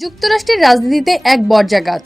যুক্তরাষ্ট্রের রাজনীতিতে এক বর্জাগাত।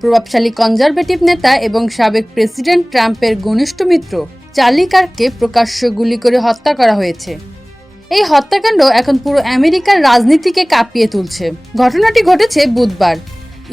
প্রভাবশালী কনজারভেটিভ নেতা এবং সাবেক প্রেসিডেন্ট ট্রাম্পের ঘনিষ্ঠ মিত্র চার্লি কার্ককে প্রকাশ্য গুলি করে হত্যা করা হয়েছে। এই হত্যাকাণ্ড এখন পুরো আমেরিকার রাজনীতিকে কাঁপিয়ে তুলছে। ঘটনাটি ঘটেছে বুধবার।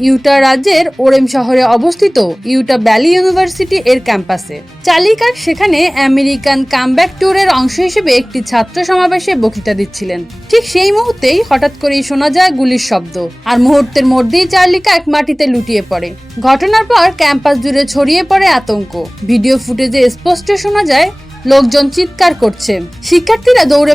ইউটা রাজ্যের ওরেম শহরে অবস্থিত ইউটা ভ্যালি ইউনিভার্সিটি এর ক্যাম্পাসে। চার্লি কার্ক সেখানে আমেরিকান কামব্যাক ট্যুরের অংশ হিসেবে একটি ছাত্র সমাবেশে বক্তৃতা দিচ্ছিলেন। ঠিক সেই মুহূর্তেই হঠাৎ করেই শোনা যায় গুলির শব্দ। আর মুহূর্তের মধ্যেই চার্লি এক মাটিতে লুটিয়ে পড়ে। ঘটনার পর ক্যাম্পাস জুড়ে ছড়িয়ে পড়ে আতঙ্ক। ভিডিও ফুটেজে স্পষ্ট শোনা যায়, লোকজন চিৎকার করছে। শিক্ষার্থীরা দৌড়ে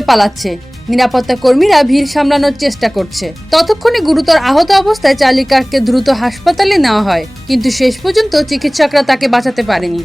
পালাচ্ছে। নিরাপত্তা কর্মীরা ভিড় সামলানোর চেষ্টা করছে। ততক্ষণে গুরুতর আহত অবস্থায় চালিকারকে দ্রুত হাসপাতালে নেওয়া হয়, কিন্তু শেষ পর্যন্ত চিকিৎসকরা তাকে বাঁচাতে পারেনি।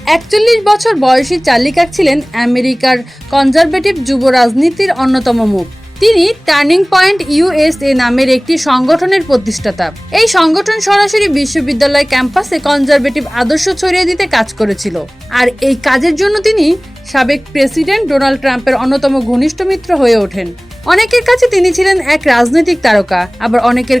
একচল্লিশ বছর বয়সী চালিকাক ছিলেন আমেরিকার কনজারভেটিভ যুব রাজনীতির অন্যতম মুখ। তিনি টার্নিং পয়েন্ট ইউএসএ নামের একটি সংগঠনের প্রতিষ্ঠাতা। এই সংগঠন সরাসরি বিশ্ববিদ্যালয় ক্যাম্পাসে কনজারভেটিভ আদর্শ ছড়িয়ে দিতে কাজ করেছিল। আর এই কাজের জন্য তিনি সাবেক প্রেসিডেন্ট ডোনাল্ড ট্রাম্পের অন্যতম ঘনিষ্ঠ মিত্র হয়ে ওঠেন। অনেকের কাছে তিনি ছিলেন এক রাজনৈতিক তারকা, আবার অনেকের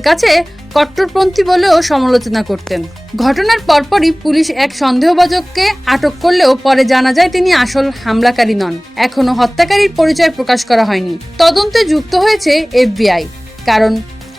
কাছে কট্টরপন্থী বলেও সমালোচনা করতেন। ঘটনার পরপরই পুলিশ এক সন্দেহভাজককে আটক করলেও পরে জানা যায় তিনি আসল হামলাকারী নন। এখনও হত্যাকারীর পরিচয় প্রকাশ করা হয়নি। তদন্তে যুক্ত হয়েছে এফবিআই। কারণ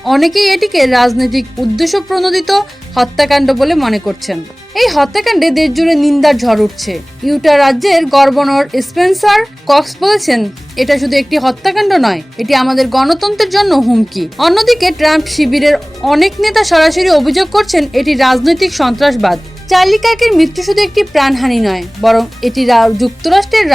অনেকেই এটিকে রাজনৈতিক উদ্দেশ্য প্রণোদিত হত্যাকাণ্ড বলে মনে করছেন। এই হত্যাকাণ্ডে দেশ জুড়ে নিন্দার ঝড় উঠছে। ইউটা রাজ্যের গভর্নর স্পেন্সার কক্স বলেছেন, এটা শুধু একটি হত্যাকাণ্ড নয়, এটি আমাদের গণতন্ত্রের জন্য হুমকি। অন্যদিকে ট্রাম্প শিবিরের অনেক নেতা সরাসরি অভিযোগ করছেন, এটি রাজনৈতিক সন্ত্রাসবাদ। চার্লি কার্কের মৃত্যু শুধু একটি প্রাণহানি নয়, বরং এটি যুক্তরাষ্ট্রের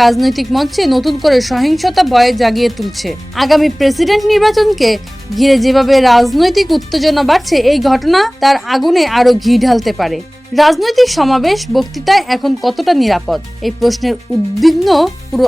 রাজনৈতিক মঞ্চে নতুন করে সহিংসতা ভয়ে জাগিয়ে তুলছে। আগামী প্রেসিডেন্ট নির্বাচনকে ঘিরে যেভাবে রাজনৈতিক উত্তেজনা বাড়ছে, এই ঘটনা তার আগুনে আরও ঘি ঢালতে পারে। রাজনৈতিক সমাবেশ বক্তৃতায় এখন কতটা নিরাপদ? এই প্রশ্নের উদ্বিগ্ন পুরো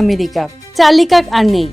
আমেরিকা। চার্লি কার্ক আর নেই।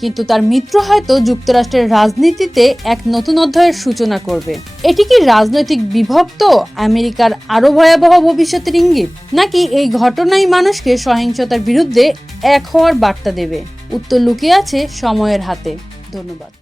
কিন্তু তার মিত্র হয়তো যুক্তরাষ্ট্রের রাজনীতিতে এক নতুন অধ্যায়ের সূচনা করবে। এটি কি রাজনৈতিক বিভক্ত, আমেরিকার আরও ভয়াবহ ভবিষ্যতের ইঙ্গিত, নাকি এই ঘটনাই মানুষকে সহিংসতার বিরুদ্ধে এক হওয়ার বার্তা দেবে? উত্তর লুকিয়ে আছে সময়ের হাতে। ধন্যবাদ।